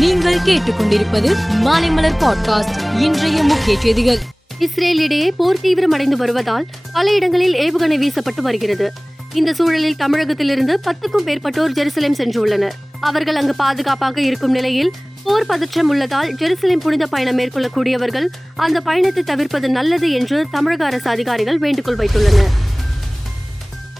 நீங்கள் கேட்டுக்கொண்டிருப்பது மாலைமலர் பாட்காஸ்ட் இன்றைய முக்கிய செய்திகள். இஸ்ரேல் இடையே போர் தீவிரமடைந்து வருவதால் பல இடங்களில் ஏவுகணை வீசப்பட்டு வருகிறது. இந்த சூழலில் தமிழகத்திலிருந்து பத்துக்கும் மேற்பட்டோர் ஜெருசலேம் சென்றுள்ளனர். அவர்கள் அங்கு பாதுகாப்பாக இருக்கும் நிலையில் போர் பதற்றம் உள்ளதால் ஜெருசலேம் புனித பயணம் மேற்கொள்ளக்கூடியவர்கள் அந்த பயணத்தை தவிர்ப்பது நல்லது என்று தமிழக அரசு அதிகாரிகள் வேண்டுகோள் வைத்துள்ளனர்.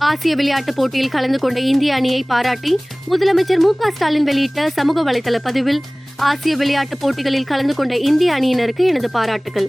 ஆசிய விளையாட்டுப் போட்டியில் கலந்து கொண்ட இந்திய அணியை பாராட்டி முதலமைச்சர் மு ஸ்டாலின் வெளியிட்ட சமூக வலைதள பதிவில் ஆசிய விளையாட்டுப் போட்டிகளில் கலந்து கொண்ட இந்திய அணியினருக்கு எனது பாராட்டுகள்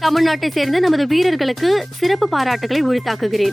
தமிழ்நாட்டை சேர்ந்த நமது வீரர்களுக்கு சிறப்பு பாராட்டுகளை உரித்தாக்குகிறேன்.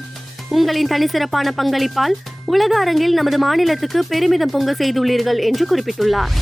உங்களின் தனிச்சிறப்பான பங்களிப்பால் உலக அரங்கில் நமது மாநிலத்துக்கு பெருமிதம் பொங்க செய்துள்ளீர்கள் என்று குறிப்பிட்டுள்ளார்.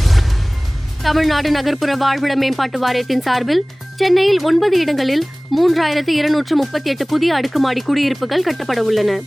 தமிழ்நாடு நகர்ப்புற வாழ்விட மேம்பாட்டு வாரியத்தின் சார்பில் சென்னையில் ஒன்பது இடங்களில் மூன்றாயிரத்து இருநூற்று முப்பத்தி எட்டு புதிய அடுக்குமாடி குடியிருப்புகள் கட்டப்பட உள்ளன.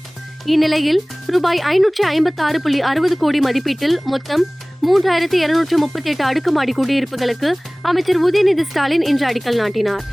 இந்நிலையில் ரூபாய் ஐநூற்றி ஐம்பத்தி ஆறு புள்ளி அறுபது கோடி மதிப்பீட்டில் மொத்தம் மூன்றாயிரத்தி இருநூற்று முப்பத்தி எட்டு அடுக்குமாடி குடியிருப்புகளுக்கு அமைச்சர் உதயநிதி ஸ்டாலின் இன்று அடிக்கல் நாட்டினார்.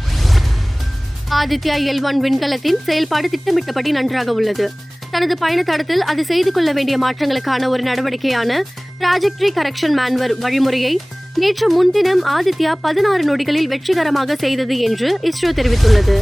ஆதித்யா எல் ஒன் விண்கலத்தின் செயல்பாடு திட்டமிட்டபடி நன்றாக உள்ளது. தனது பயண தடத்தில் அது செய்து கொள்ள வேண்டிய மாற்றங்களுக்கான ஒரு நடவடிக்கையான ட்ராஜெக்டரி கரெக்ஷன் மேன்வர் வழிமுறையை நேற்று முன்தினம் ஆதித்யா பதினாறு நொடிகளில் வெற்றிகரமாக செய்தது என்று இஸ்ரோ தெரிவித்துள்ளது.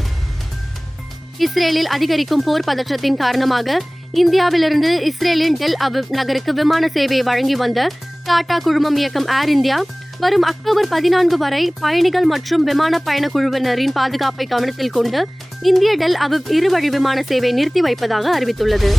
இஸ்ரேலில் அதிகரிக்கும் போர் பதற்றத்தின் காரணமாக இந்தியாவிலிருந்து இஸ்ரேலின் டெல் அவிவ் நகருக்கு விமான சேவையை வழங்கி வந்த டாடா குழுமம் இயக்கம் ஏர் இந்தியா வரும் அக்டோபர் பதினான்கு வரை பயணிகள் மற்றும் விமான பயண குழுவினரின் பாதுகாப்பை கவனத்தில் கொண்டு இந்திய டெல் அவிவ் இருவழி விமான சேவை நிறுத்தி வைப்பதாக அறிவித்துள்ளது.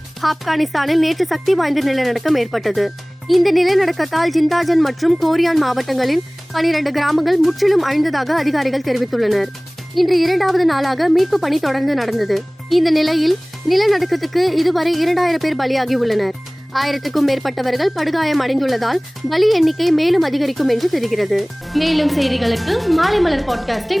ஆப்கானிஸ்தானில் நேற்று சக்தி வாய்ந்த நிலநடுக்கம் ஏற்பட்டது. இந்த நிலநடுக்கத்தால் ஜிந்தாஜன் மற்றும் கோரியான் மாவட்டங்களில் பனிரெண்டு கிராமங்கள் முற்றிலும் அழிந்ததாக அதிகாரிகள் தெரிவித்துள்ளனர். இன்று இரண்டாவது நாளாக மீட்பு பணி தொடர்ந்து நடந்தது. இந்த நிலையில் நிலநடுக்கத்துக்கு இதுவரை இரண்டாயிரம் பேர் பலியாகி உள்ளனர் ஆயிரத்துக்கும் மேற்பட்டவர்கள் படுகாயம் அடைந்துள்ளதால் பலி எண்ணிக்கை மேலும் அதிகரிக்கும் என்று தெரிகிறது. மேலும் செய்திகளுக்கு மாலை மலர் பாட்காஸ்டை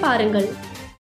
பாருங்கள்.